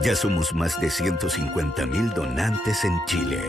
Ya somos más de 150 mil donantes en Chile.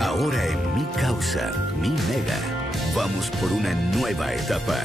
Ahora en Mi Causa, Mi Mega, vamos por una nueva etapa.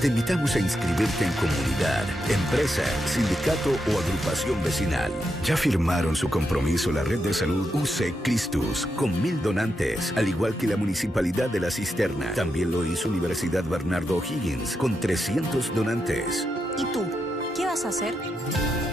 Te invitamos a inscribirte en comunidad, empresa, sindicato o agrupación vecinal. Ya firmaron su compromiso la red de salud UC Cristus con mil donantes, al igual que la municipalidad de la Cisterna. También lo hizo Universidad Bernardo O'Higgins con 300 donantes. ¿Y tú? ¿Qué vas a hacer?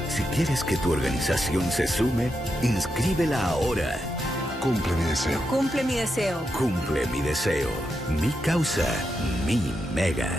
Si quieres que tu organización se sume, inscríbela ahora. Cumple mi deseo. Cumple mi deseo. Cumple mi deseo. Mi causa, mi mega.